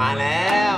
มาแล้ว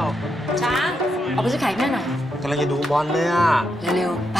ช้างออกไปซื้อไข่แม่หน่อยกำลังจะดูบอลเลยอะเร็วๆไป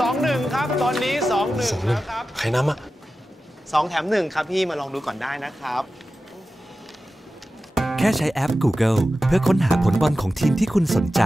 สองหนึ่งครับตอนนี้สองหนึ่งแล้วครับใครน้ำอะสองแถมหนึ่งครับพี่มาลองดูก่อนได้นะครับ แค่ใช้แอป Google เพื่อค้นหาผลบอลของทีมที่คุณสนใจ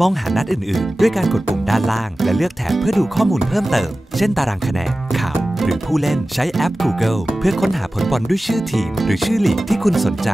มองหานัดอื่นๆ ด้วยการกดปุ่มด้านล่าง และเลือกแถบเพื่อดูข้อมูลเพิ่มเติม เช่นตารางคะแนนข่าว หรือผู้เล่นใช้แอป Google เพื่อค้นหาผลบอลด้วยชื่อทีม หรือชื่อลีกที่คุณสนใจ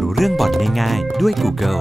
รู้เรื่องบอลง่ายๆ ด้วย Google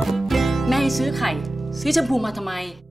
แม่ซื้อไข่ ซื้อแชมพูมาทำไม